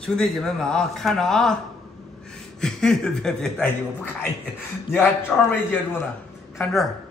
兄弟姐妹们啊，看着啊，别别担心，我不看你，你还招没接住呢。看这儿，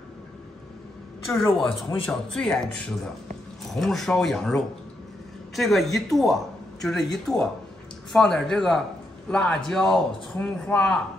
这是我从小最爱吃的红烧羊肉，这个一剁就这一剁，放点这个辣椒、葱花。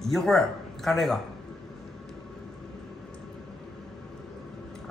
一会儿看这个，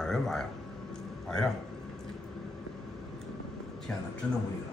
哎呀妈呀，哎呀，天哪，真的无语了。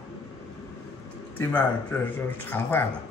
对面这这馋坏了。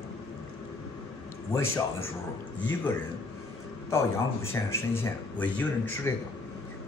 我小的时候一个人到阳谷县深县，我一个人吃这个，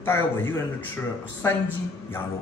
大概我一个人能吃三斤羊肉。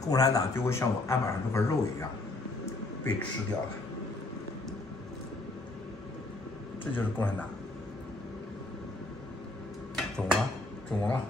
共产党就会像我案板上这块肉一样被吃掉了，这就是共产党，中了，中了。